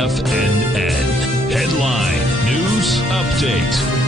FNN. Headline News Update.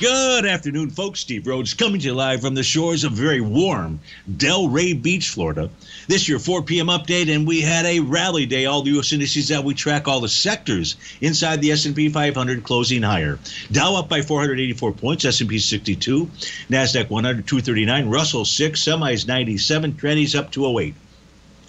Good afternoon, folks. Steve Rhodes coming to you live from the shores of very warm Delray Beach, Florida. This year 4 p.m. update, and we had a rally day. All the U.S. indices that we track, all the sectors inside the S&P 500 closing higher. Dow up by 484 points, S&P 62, Nasdaq 100 239, Russell 6, semis 97, trannies up 208.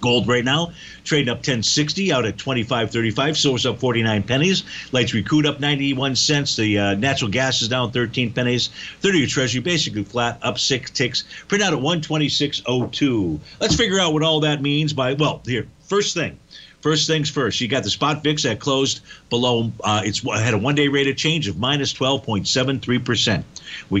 Gold right now trading up 1060 out at 25.35. Silver's up 49 pennies. Light sweet crude up 91 cents. The uh, natural gas is down 13 pennies. 30 year Treasury basically flat, up six ticks. Print out at 126.02. Let's figure out what all that means by well here. First thing. First things first, you got the spot VIX that closed below. Uh, it's had a one-day rate of change of minus 12.73 percent. We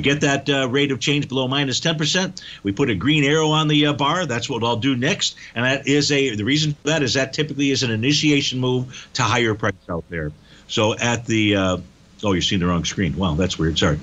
get that uh, rate of change below minus 10 percent. We put a green arrow on the uh, bar. That's what I'll do next, and that is a the reason for that is that typically is an initiation move to higher price out there. So at the uh, oh, you're seeing the wrong screen. Wow, that's weird. Sorry,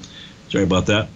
sorry about that,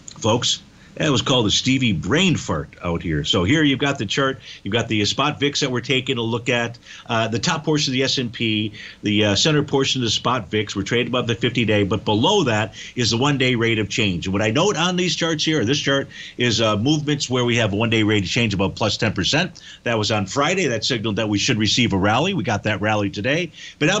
folks. That was called the Stevie brain fart out here. So here you've got the chart. You've got the spot VIX that we're taking a look at. Uh, the top portion of the S&P, the uh, center portion of the spot VIX, we're trading above the 50-day, but below that is the one-day rate of change. And what I note on these charts here, this chart, is uh, movements where we have one-day rate of change above plus 10%. That was on Friday. That signaled that we should receive a rally. We got that rally today. But now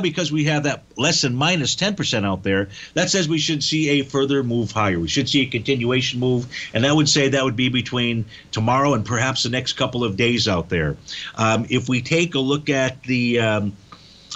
because we have that less than minus 10% out there, that says we should see a further move higher. We should see a continuation move, and that would say that would be between tomorrow and perhaps the next couple of days out there. Um, if we take a look at the um,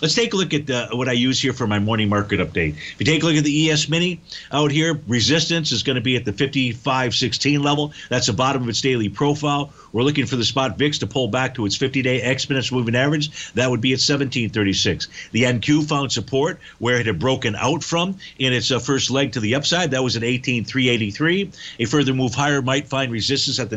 Let's take a look at the, what I use here for my morning market update. If you take a look at the ES Mini out here, resistance is going to be at the 5516 level. That's the bottom of its daily profile. We're looking for the spot VIX to pull back to its 50-day exponential moving average. That would be at 1736. The NQ found support where it had broken out from in its uh, first leg to the upside. That was at 18383. A further move higher might find resistance at the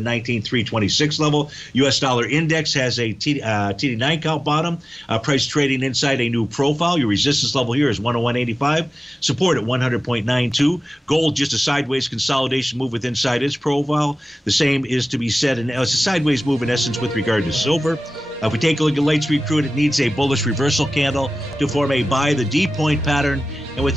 19326 level. U.S. dollar index has a T, uh, TD9 count bottom. Uh, price trading inside a new profile. Your resistance level here is 101.85. Support at 100.92. Gold just a sideways consolidation move with inside its profile. The same is to be said, and it's a sideways move in essence with regard to silver. Uh, if we take a look at Light Sweet Crude, it needs a bullish reversal candle to form a buy the D point pattern. And with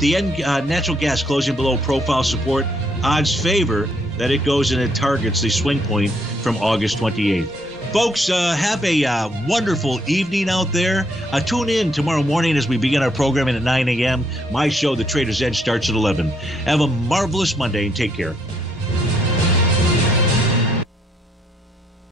the end, uh, natural gas closing below profile support, odds favor that it goes and it targets the swing point from August 28th. Folks, uh, have a uh, wonderful evening out there. Uh, tune in tomorrow morning as we begin our programming at 9 a.m. My show, The Trader's Edge, starts at 11. Have a marvelous Monday and take care.